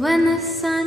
when the sun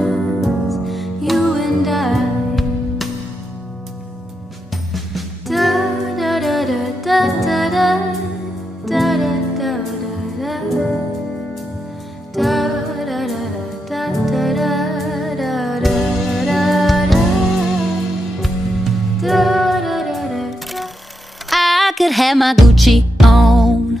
Gucci on.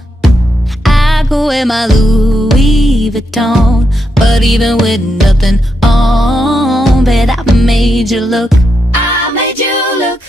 I go in my Louis Vuitton, but even with nothing on, bet I made you look. I made you look.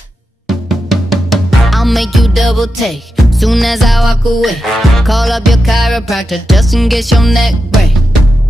I'll make you double take soon as I walk away. Call up your chiropractor just in case your neck break.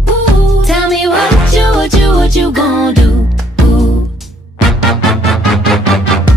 Ooh, tell me what you, what you, what you gonna do? Ooh.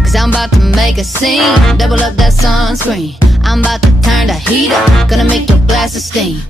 Cause I'm about to make a scene, double up that sunscreen. I'm about to turn the heat up, gonna make your glasses steam.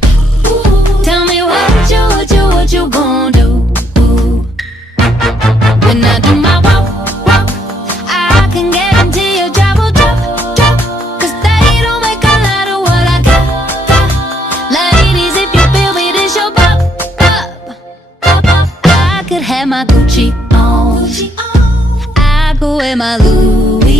Ooh, tell me what you, what you, what you gonna do? When I do my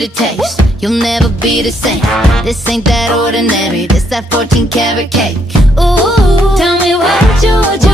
the taste You'll never be the same. This ain't that ordinary. This that 14 karat cake. Ooh, tell me what you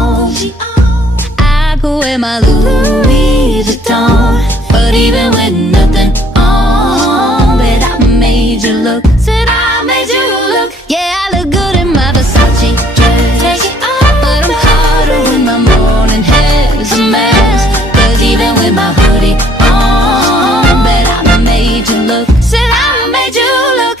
put on oh, But I made you look. Said I made you look.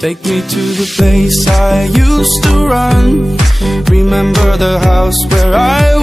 Take me to the place I used to run. Remember the house where I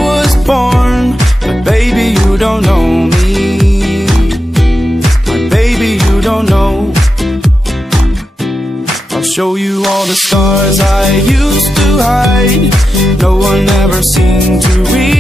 stars I used to hide. No one ever seemed to read.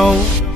You.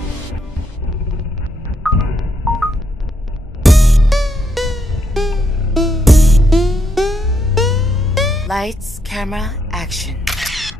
Lights, camera, action.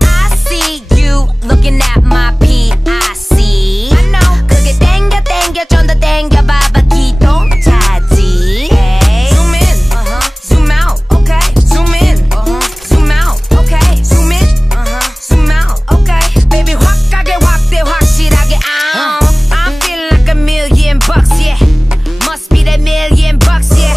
I see you looking at my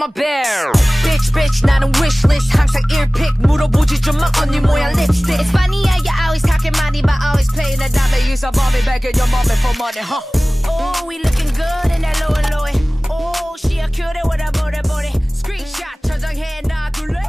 I'm a bear Bitch bitch 나는 wishlist 항상 earpick 물어보지 좀마 언니 모양 lipstick It's funny how you always talking money but always playing the dummy Use a mommy back in your mommy for money huh? Oh we looking good in that low and low Oh she a cutie with a booty booty Screenshot 저장해 놔둘래?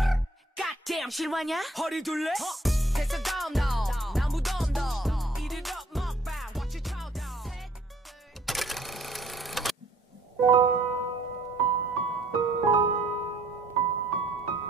Goddamn 실화냐? 허리 둘래? 됐어 다음 너 나무 덤 더. Eat it up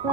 Have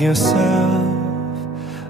yourself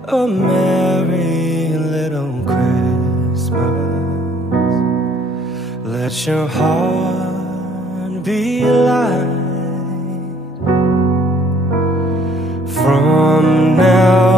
a merry little Christmas. Let your heart be light. From now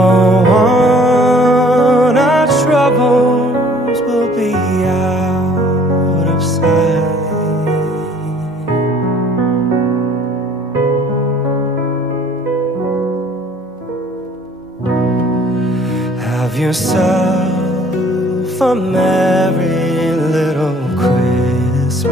yourself a merry little Christmas.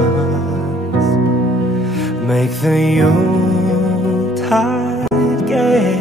Make the Yuletide gay.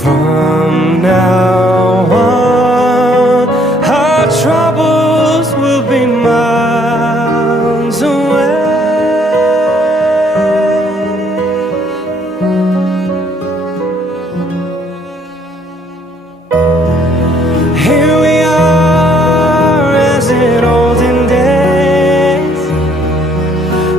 From now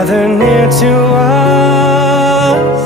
gather near to us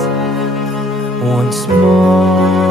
once more.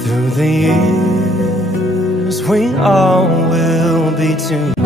Through the years, we all will be together.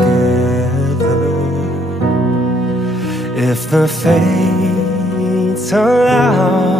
If the fates allow.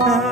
A